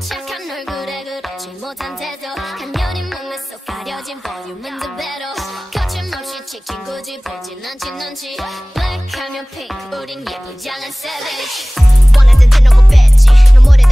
착한 얼굴에 그렇지 못한 태도. 간열이 몸에 쏙 가려진 볼륨은 더 배로. 거침없이 찍힌 굳이 보진 않지 넌지. 블랙하면 핑크 우린 예쁘장한 savage. 원하던 대놓고 뺐지. 너무래도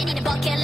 they need a bucket